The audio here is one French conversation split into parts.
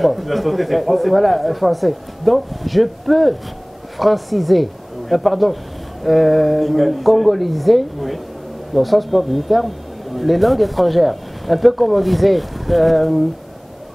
Bon. Français. Voilà, euh, français. Donc, je peux franciser, euh, pardon, euh, congoliser, Oui. dans le sens propre du terme, les langues étrangères. Un peu comme on disait, euh,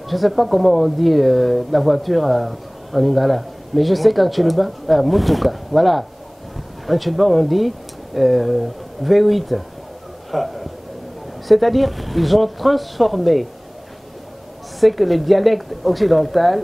je ne sais pas comment on dit la voiture en lingala, mais je sais qu'en Chiluba, Mutuka, voilà. En Chiluba, on dit euh, V8. C'est-à-dire, ils ont transformé ce que le dialecte occidental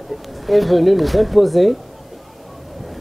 est venu nous imposer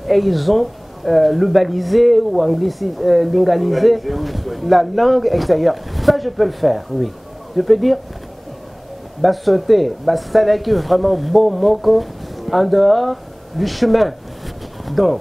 et ils ont euh, lubalisé ou anglicisé, euh, lingalisé la langue extérieure. Ça, je peux le faire, oui. Je peux dire, bah, sauter, bah, salaki vraiment bon moko en dehors du chemin. Donc,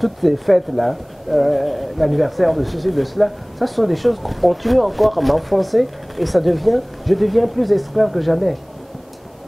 toutes ces fêtes-là, euh, l'anniversaire de ceci, de cela, ça sont des choses qui continuent encore à m'enfoncer et ça devient, je deviens plus esclave que jamais.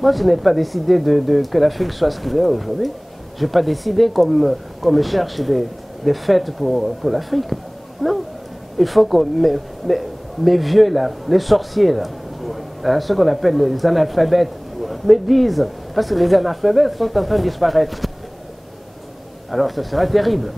Moi, je n'ai pas décidé de, de- que l'Afrique soit ce qu'il est aujourd'hui. Je n'ai pas décidé comme me cherche des, des fêtes pour, pour l'Afrique. Non. Il faut que mes, mes- mes vieux, là, les sorciers, là, hein, ceux qu'on appelle les analphabètes, me disent, parce que les analphabètes sont en train de disparaître. Alors, ce sera terrible.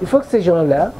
Il faut que ces gens-là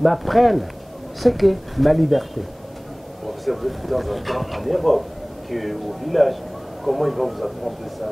m'apprennent ce qu'est ma liberté. Vous êtes dans un temps en Europe, que, au village. Comment ils vont vous apprendre ça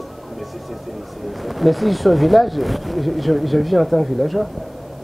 Mais si je suis au village, je, je- je vis en tant que villageois.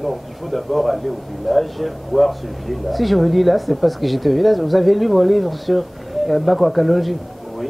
Non, il faut d'abord aller au village, voir ce vieux-là. Si je vous dis là, c'est parce que j'étais au village. Vous avez lu mon livre sur euh, Bakwa Kalonji. Oui.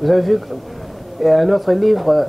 Vous avez vu euh, un autre livre euh,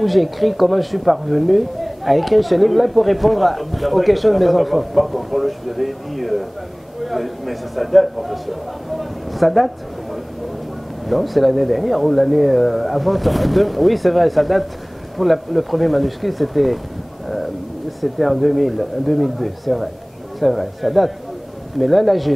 où j'écris comment je suis parvenu à écrire ce livre-là pour répondre à- aux questions de mes enfants. Comprendre, je vous avais dit, euh, mais- ça date, professeur. Ça date? Non, c'est l'année dernière ou l'année euh, avant. deux- oui, c'est vrai, ça date. Pour la- le premier manuscrit, c'était euh, c'était en 2000, en 2002, c'est vrai. C'est vrai, ça date. Mais là, là, je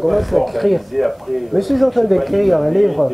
commence à écrire. Organisé après, Mais je suis en train d'écrire un livre.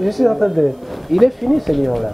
Je suis en train de. Il est fini ce livre-là.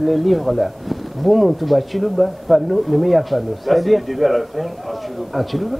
Le livre-là. Bumuntuba Chiluba, Fano, Nemeya Fano. Là, c'est C'est-à-dire à la fin, en Chiluba.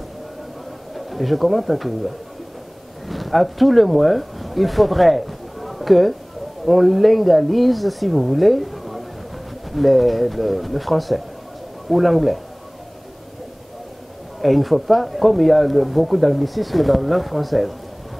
Et je commente en Chiluba. À tout le moins, il faudrait que on lingalise, si vous voulez, le, français ou l'anglais. Et il ne faut pas, comme il y a beaucoup d'anglicisme dans la langue française,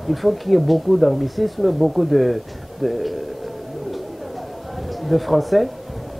il faut qu'il y ait beaucoup d'anglicisme, beaucoup de, de, de français,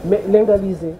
mais lingalisé.